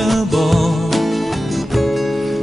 ธอบอก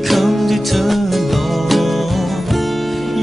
คำที่เธอหลอก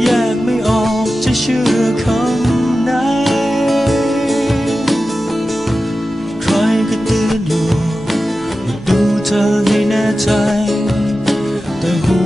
แยกไม่ออกจะเชื่อคำไหน ใครก็เตือนอยู่ว่าดูเธอให้แน่ใจ แต่หู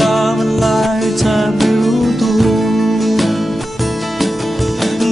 ตามันลายแทบไม่รู้ตัว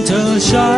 เธอใช้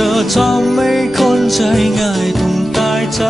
ธอทำให้คนใจง่ายต้องตายใจ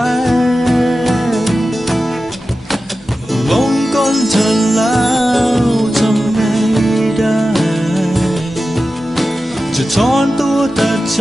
ลงก้นเธอแล้วทำไงได้ จะถอนตัวแต่ใจ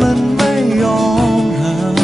มันไม่ยอมห่าง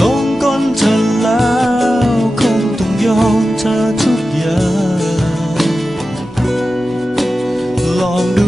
ลงก้นเธอแล้วคงต้องยอมเธอทุกอย่างลองดู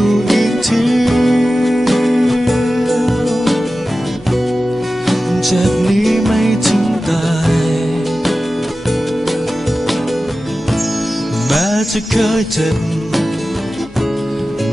จะเคยเจ็บ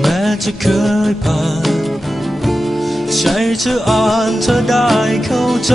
แม้จะเคยผ่านใช่เธออ่านเธอได้เข้าใจ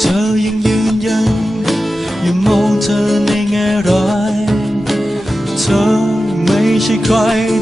เธอยังยืนยันอย่ามองเธอในแง่ร้าย เธอไม่ใช่ใคร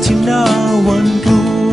ที่น่าหวั่นกลัว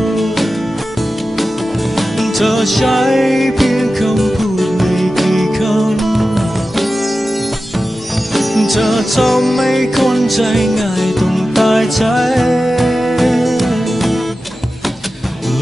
เธอใช้ เธอทำให้คนใจง่ายต้องตายใจ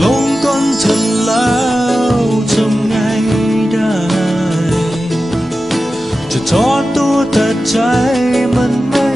ลงก้นเธอแล้วทำไงได้ จะทอดตัวแต่ใจมันไม่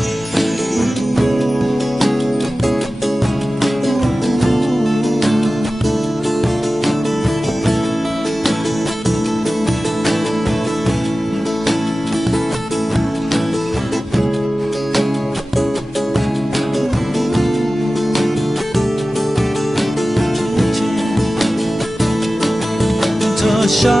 ใช้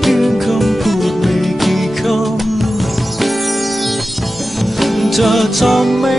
เพียงคำพูดไม่กี่คำเธอทำไม่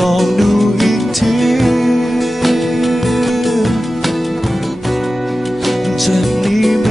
ลองดูอีกทีจ็นี้